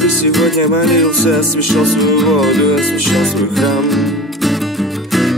Ты сегодня молился, освещал свою воду, освещал свой храм.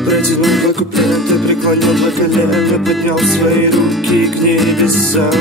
Протянул два куплета, преклонил два колена Поднял свои руки к небесам.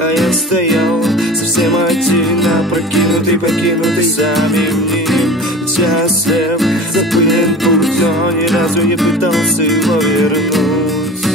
А я стоял совсем один Опрокинутый, покинутый самим ним. Счастлив, запылен путь Но ни разу не пытался его вернуть.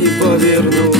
Его вернуть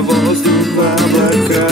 Воздух в облака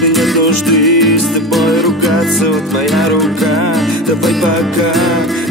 Мне нет нужды с тобой ругаться Вот моя рука, давай пока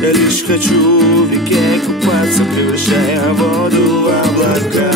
Я лишь хочу в реке купаться Превращая воду в облака.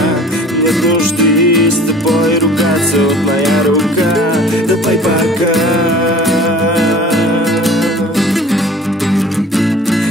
Нет нужды с тобой ругаться Вот моя рука, давай пока.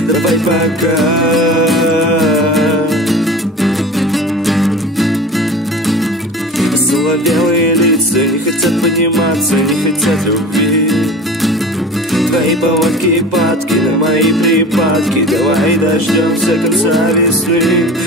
Давай пока Соловелые лица не хотят подниматься, не хотят любви. Твои поводки и падки на мои припадки. Давай дождемся конца весны.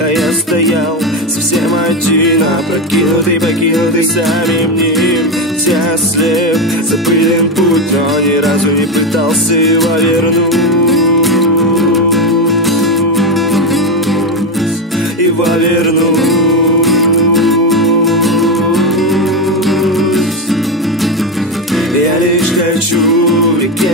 А я стоял совсем один Опрокинутый, покинутый самим ним. Счастлив, запылен путь Но ни разу не пытался его вернуть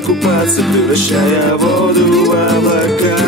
купаться Превращая воду в облака.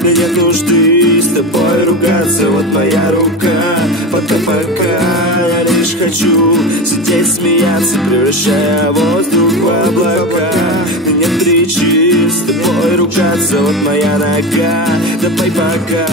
Мне нет нужды с тобой ругаться Вот моя рука, пока-пока Я лишь хочу сидеть смеяться Превращая воздух в облака. Мне нет причин с тобой ругаться Вот моя нога, давай пока.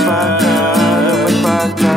Давай пока, давай пока,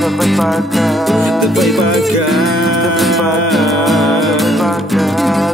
давай пока Давай пока, давай пока, давай пока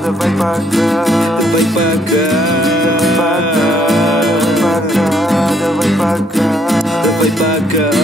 Давай пока, давай пока. Пока, пока Давай пока, давай пока